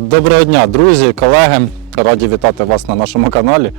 Доброго дня, друзі, колеги. Раді вітати вас на нашому каналі.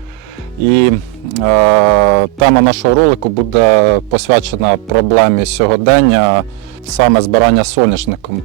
І е, тема нашого ролику буде посвячена проблемі сьогодення, саме збирання соняшником.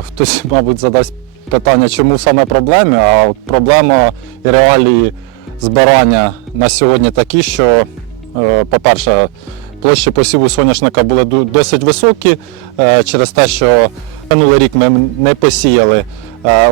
Хтось, мабуть, задасть питання, чому саме проблеми, а проблема і реалії збирання на сьогодні такі, що, е, по-перше, площі посіву соняшника були досить високі е, через те, що минулий рік ми не посіяли е,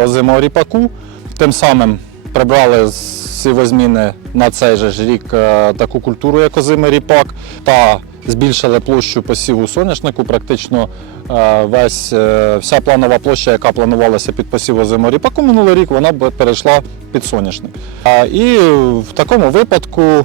озимого ріпаку, тим самим прибрали з сівозміни на цей же ж рік е, таку культуру, як озимий ріпак, та збільшили площу посіву соняшнику. Практично е, весь, е, вся планова площа, яка планувалася під посів озимого ріпаку минулий рік, вона перейшла під соняшник. Е, І в такому випадку, е,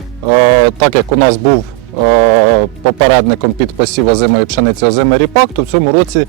так як у нас був е, попередником під посів озимої пшениці озимий ріпак, то в цьому році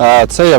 е, це є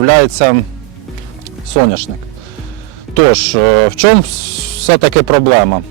соняшник. Тож, е, в чому все-таки проблема?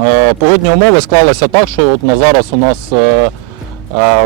Е, Погодні умови склалися так, що от на зараз у нас е,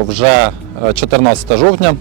вже е, 14 жовтня.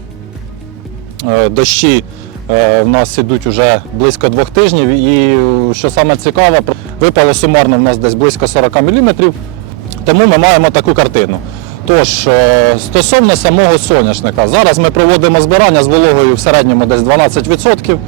Дощі в нас ідуть вже близько двох тижнів, і що саме цікаве, випало сумарно в нас десь близько 40 мм, тому ми маємо таку картину. Тож, стосовно самого соняшника, зараз ми проводимо збирання з вологою в середньому десь 12% е,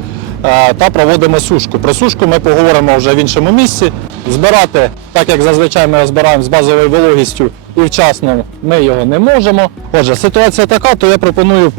та проводимо сушку. Про сушку ми поговоримо вже в іншому місці. Збирати, так як зазвичай ми його збираємо з базовою вологістю і вчасно ми його не можемо. Отже, ситуація така, то я пропоную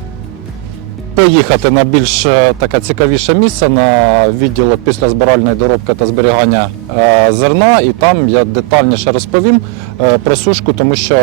поїхати на більш е, таке цікавіше місце на відділок після збиральної доробки та зберігання е, зерна, і там я детальніше розповім е, про сушку, тому що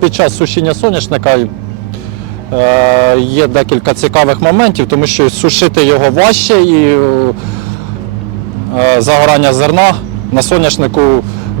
під, час сушіння соняшника є декілька цікавих моментів, тому що сушити його важче і е, загорання зерна на соняшнику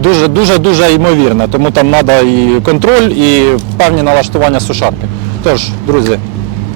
дуже дуже дуже ймовірне, тому там треба і контроль, і певні налаштування сушарки. Тож, друзі,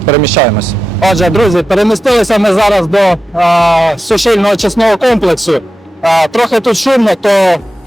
переміщаємось. Отже, друзі, перемістилися ми зараз до а, сушильного очисного комплексу. А, трохи тут шумно, то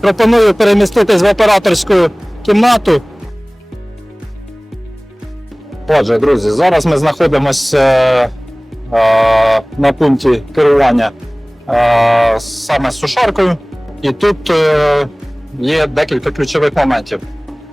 пропоную переміститись в операторську кімнату. Отже, друзі, зараз ми знаходимося е, на пункті керування е, саме з сушаркою, і тут е, є декілька ключових моментів.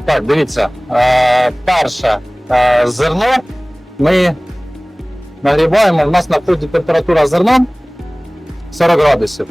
Так, дивіться, перше зерно ми нагріваємо. У нас на вході температура зерна 40 градусів.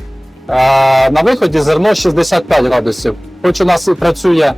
На виході зерно 65 градусів. Хоч у нас і працює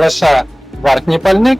лише верхній пальник,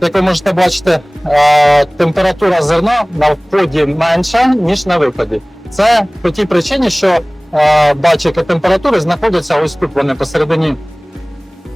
як ви можете бачити, е, температура зерна на вході менша, ніж на виході. Це по тій причині, що е, датчики температури знаходяться ось тут вони посередині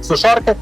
сушарки.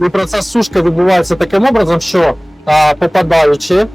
І процес сушки відбувається таким образом, що е, попадаючи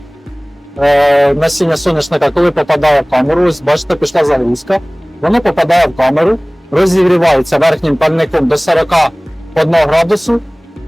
е, насіння соняшника, коли попадає в камеру, ось бачите, пішла загрузка, воно попадає в камеру, розігрівається верхнім пальником до 41 градусу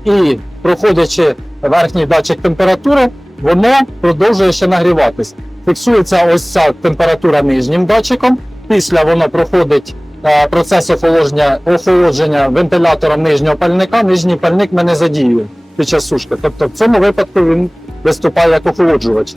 і проходячи верхній датчик температури, воно продовжує ще нагріватись. Фіксується ось ця температура нижнім датчиком. Після воно проходить е, процес охолодження, охолодження вентилятором нижнього пальника. Нижній пальник ми не задіюємо під час сушки. Тобто в цьому випадку він виступає як охолоджувач.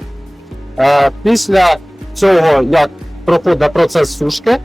Е, Після цього, як проходить процес сушки,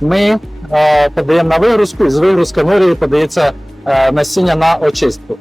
ми е, подаємо на вигрузку, і з вигрузки норії подається насіння на очистку.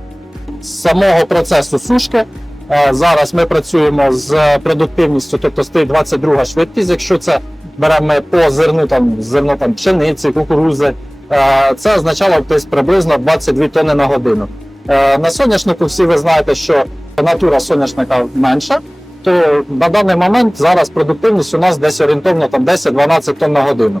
Самого процесу сушки е, зараз ми працюємо з продуктивністю, тобто стоїть 22 швидкість. Якщо це беремо по зерну, там зерно там пшениці, кукурузи, е, це означало десь приблизно 22 тонни на годину. Е, На соняшнику всі ви знаєте, що натура соняшника менша, то на даний момент зараз продуктивність у нас десь орієнтовно там 10-12 тонн на годину.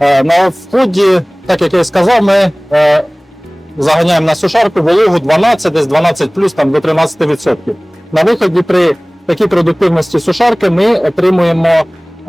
На вході, так як я і сказав, ми заганяємо на сушарку вологу 12, десь 12 плюс там до 13%. На виході при такій продуктивності сушарки ми отримуємо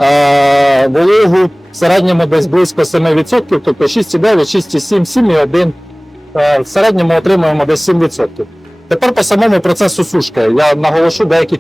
е, вологу в середньому десь близько 7%, тобто 6,9, 6,7, 7,1. Е, в середньому отримуємо десь 7%. Тепер по самому процесу сушки. Я наголошу деякі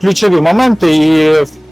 ключові моменти, і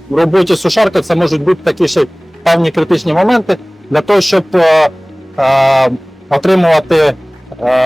в роботі сушарки це можуть бути такі ще певні критичні моменти для того, щоб е, е, отримувати е,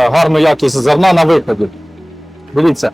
гарну якість зерна на виході. Дивіться,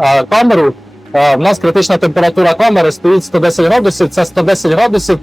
е, камеру Е, В нас критична температура камери стоїть 110 градусів. Це 110 градусів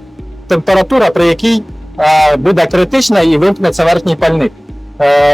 температура, при якій буде критична і вимкнеться верхній пальник.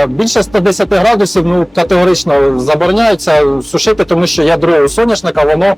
Більше 110 градусів ну, категорично забороняється сушити, тому що ядро у соняшника воно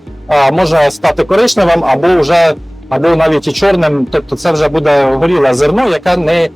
може стати коричневим або вже або навіть і чорним. Тобто це вже буде горіле зерно, яке не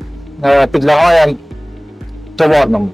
підлягає товарному.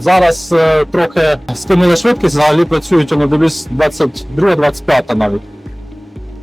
Зараз е, трохи скинули швидкість, взагалі працюють вони дивлюсь 22-25 навіть.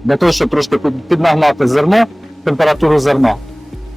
Для того, щоб трошки піднагнати зерно, температуру зерна.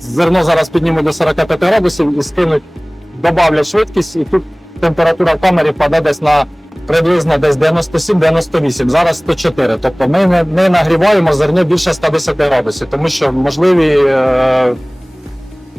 Зерно зараз піднімуть до 45 градусів і скинуть, додавлять швидкість, і тут температура в камері впаде десь на приблизно десь 97-98, зараз 104. Тобто ми не, не нагріваємо зерно більше 110 градусів, тому що можливі е,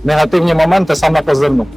негативні моменти саме по зерну.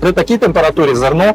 При такій температурі зерно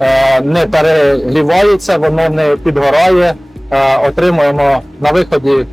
е, не перегрівається, воно не підгорає. Е, отримуємо на виході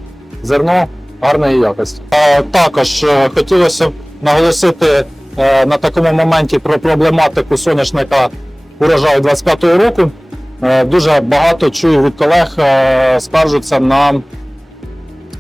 зерно гарної якості. Е, також хотілося б наголосити на такому моменті про проблематику соняшника урожаю 25-го року. Дуже багато чую від колег, скаржуться на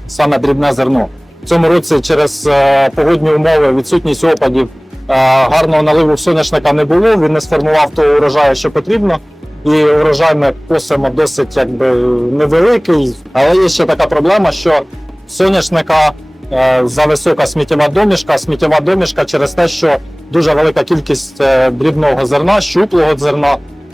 саме дрібне зерно. В цьому році через е, погодні умови, відсутність опадів, е, гарного наливу соняшника не було, він не сформував того урожаю, що потрібно. І урожай ми косимо досить якби невеликий. Але є ще така проблема, що соняшника е, за висока сміттєва домішка, сміттєва домішка через те, що дуже велика кількість дрібного зерна, щуплого зерна,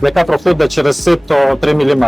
яка проходить через сито 3 мм.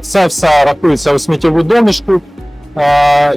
Це все рахується у сміттєву домішку.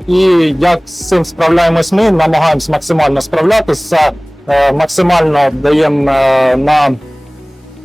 І як з цим справляємось ми, намагаємось максимально справлятися. Е, максимально даємо е, на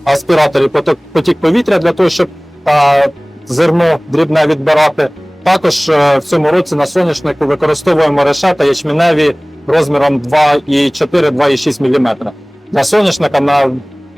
аспіраторі потік повітря для того, щоб е, зерно дрібне відбирати. Також в цьому році на соняшнику використовуємо решета ячміневі розміром 2,4-2,6 мм. Для соняшника, на,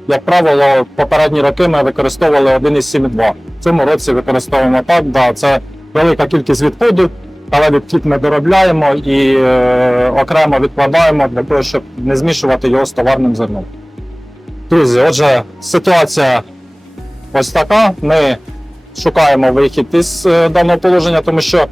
як правило, попередні роки ми використовували 1,7,2. В цьому році використовуємо так. Да, це велика кількість відходу, але відхід ми доробляємо і е, окремо відкладаємо для того, щоб не змішувати його з товарним зерном. Друзі, отже, ситуація ось така. Ми шукаємо вихід із е, даного положення, тому що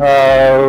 е,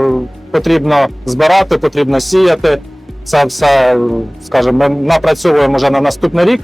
потрібно збирати, потрібно сіяти. Це все, скажімо, ми напрацьовуємо вже на наступний рік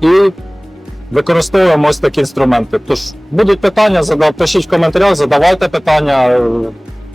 і використовуємо ось такі інструменти. Тож будуть питання, задав, пишіть в коментарях, задавайте питання. е,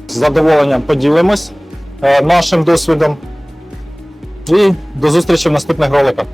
З задоволенням поділимось е, нашим досвідом. І до зустрічі в наступних роликах.